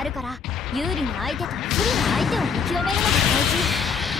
あるから有利な相手と不利な相手を見極めるのが大事。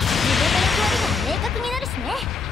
自分の役割が明確になるしね。